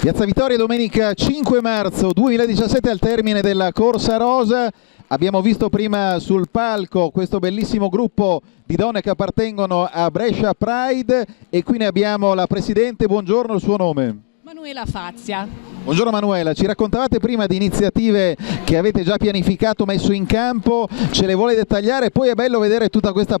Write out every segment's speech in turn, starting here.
Piazza Vittoria domenica 5 marzo 2017 al termine della Corsa Rosa. Abbiamo visto prima sul palco questo bellissimo gruppo di donne che appartengono a Brescia Pride e qui ne abbiamo la presidente, buongiorno, il suo nome? Manuela Fazia. Buongiorno Manuela, ci raccontavate prima di iniziative che avete già pianificato, messo in campo, ce le vuole dettagliare? Poi è bello vedere tutta questa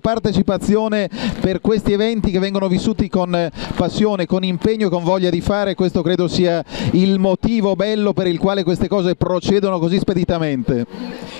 partecipazione per questi eventi che vengono vissuti con passione, con impegno, con voglia di fare, questo credo sia il motivo bello per il quale queste cose procedono così speditamente.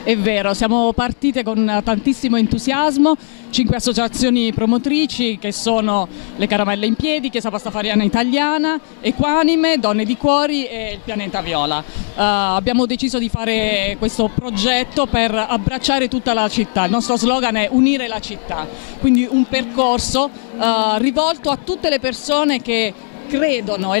È vero, siamo partite con tantissimo entusiasmo, cinque associazioni promotrici che sono le Caramelle in Piedi, Chiesa Pastafariana Italiana, Equanime, Donne di Cuori e il pianeta Viola. Uh, abbiamo deciso di fare questo progetto per abbracciare tutta la città, il nostro slogan è unire la città, quindi un percorso uh, rivolto a tutte le persone che credono e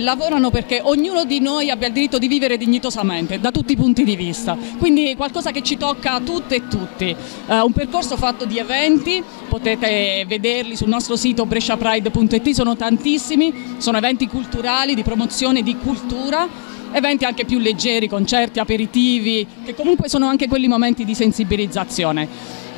lavorano perché ognuno di noi abbia il diritto di vivere dignitosamente da tutti i punti di vista. Quindi qualcosa che ci tocca a tutte e tutti. Uh, un percorso fatto di eventi, potete vederli sul nostro sito bresciapride.it, sono tantissimi, sono eventi culturali di promozione di cultura eventi anche più leggeri, concerti, aperitivi, che comunque sono anche quelli momenti di sensibilizzazione.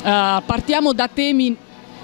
Uh, partiamo da temi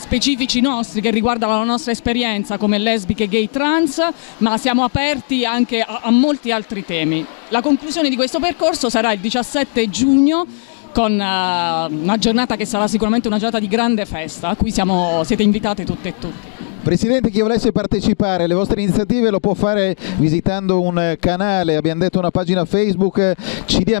specifici nostri che riguardano la nostra esperienza come lesbiche, gay, trans, ma siamo aperti anche a, a molti altri temi. La conclusione di questo percorso sarà il 17 giugno con uh, una giornata che sarà sicuramente una giornata di grande festa, a cui siamo, siete invitate tutte e tutti. Presidente, chi volesse partecipare alle vostre iniziative lo può fare visitando un canale, abbiamo detto una pagina Facebook, ci dia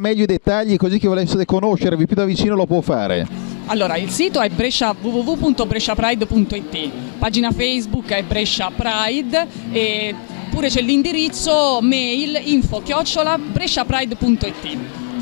meglio i dettagli così chi volesse conoscervi più da vicino lo può fare. Allora, il sito è brescia, www.bresciapride.it, pagina Facebook è Brescia Pride e pure c'è l'indirizzo mail info chiocciola bresciapride.it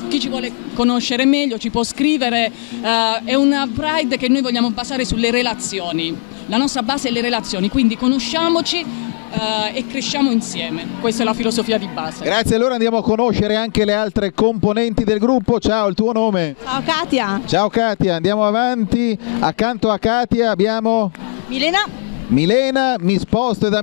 chi ci vuole conoscere meglio ci può scrivere, uh, è una Pride che noi vogliamo basare sulle relazioni, la nostra base è le relazioni, quindi conosciamoci, Uh, e cresciamo insieme. Questa è la filosofia di base. Grazie, allora andiamo a conoscere anche le altre componenti del gruppo. Ciao, il tuo nome? Ciao Katia. Ciao Katia, andiamo avanti. Accanto a Katia abbiamo Milena. Milena, mi sposto da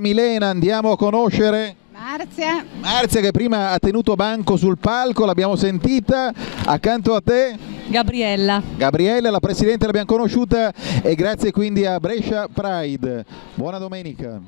Milena, andiamo a conoscere Marzia. Marzia che prima ha tenuto banco sul palco, l'abbiamo sentita. Accanto a te? Gabriella. Gabriella, la presidente l'abbiamo conosciuta e grazie quindi a Brescia Pride. Buona domenica.